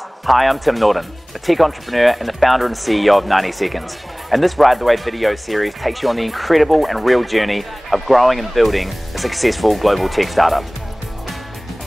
Hi, I'm Tim Norton, a tech entrepreneur and the founder and CEO of 90 Seconds. And this Ride the Wave video series takes you on the incredible and real journey of growing and building a successful global tech startup.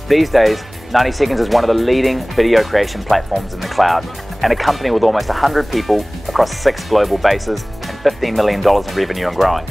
These days, 90 Seconds is one of the leading video creation platforms in the cloud and a company with almost 100 people across six global bases and $15 million in revenue and growing.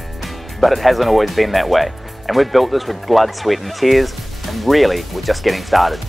But it hasn't always been that way. And we've built this with blood, sweat and tears, and really, we're just getting started.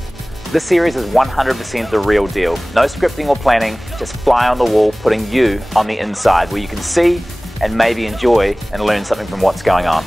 This series is 100% the real deal. No scripting or planning, just fly on the wall, putting you on the inside where you can see and maybe enjoy and learn something from what's going on.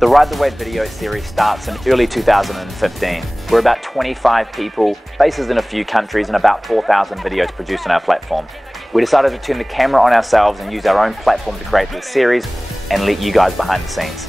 The Ride the Wave video series starts in early 2015. We're about 25 people, bases in a few countries, and about 4,000 videos produced on our platform. We decided to turn the camera on ourselves and use our own platform to create this series and let you guys behind the scenes.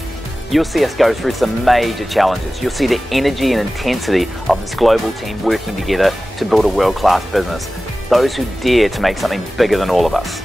You'll see us go through some major challenges. You'll see the energy and intensity of this global team working together to build a world-class business. Those who dare to make something bigger than all of us.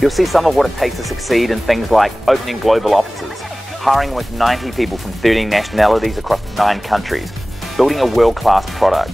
You'll see some of what it takes to succeed in things like opening global offices, hiring almost 90 people from 13 nationalities across nine countries, building a world-class product,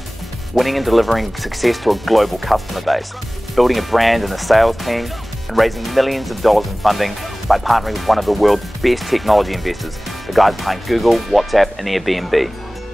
winning and delivering success to a global customer base, building a brand and a sales team, and raising millions of dollars in funding by partnering with one of the world's best technology investors, the guys behind Google, WhatsApp, and Airbnb.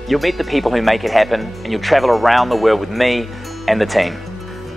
You'll meet the people who make it happen, and you'll travel around the world with me and the team.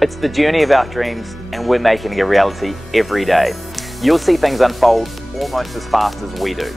It's the journey of our dreams, and we're making it a reality every day. You'll see things unfold almost as fast as we do.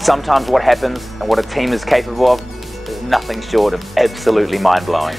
Sometimes what happens and what a team is capable of is nothing short of absolutely mind-blowing.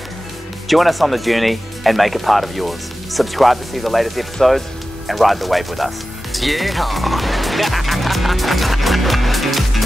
Join us on the journey and make it part of yours. Subscribe to see the latest episodes and ride the wave with us. Yeah.